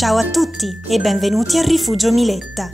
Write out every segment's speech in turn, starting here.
Ciao a tutti e benvenuti al Rifugio Miletta.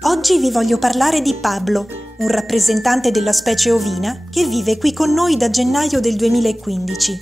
Oggi vi voglio parlare di Pablo, un rappresentante della specie ovina che vive qui con noi da gennaio del 2015.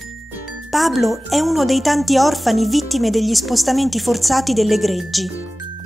Pablo è uno dei tanti orfani vittime degli spostamenti forzati delle greggi.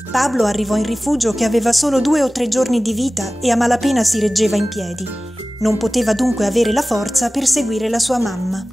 Pablo arrivò in rifugio che aveva solo due o tre giorni di vita e a malapena si reggeva in piedi. Non poteva dunque avere la forza per seguire la sua mamma.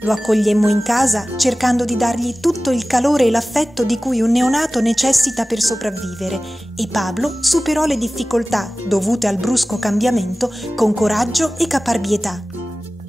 Lo accogliemmo in casa cercando di dargli tutto il calore e l'affetto di cui un neonato necessita per sopravvivere e Pablo superò le difficoltà dovute al brusco cambiamento con coraggio e caparbietà.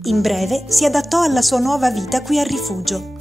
In breve si adattò alla sua nuova vita qui al rifugio.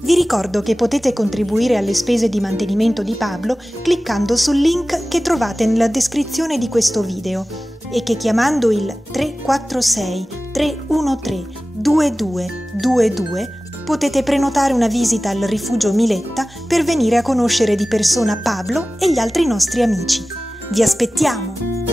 Vi ricordo che potete contribuire alle spese di mantenimento di Pablo cliccando sul link che trovate nella descrizione di questo video e che chiamando il 346 313 2222 potete prenotare una visita al rifugio Miletta per venire a conoscere di persona Pablo e gli altri nostri amici. Vi aspettiamo!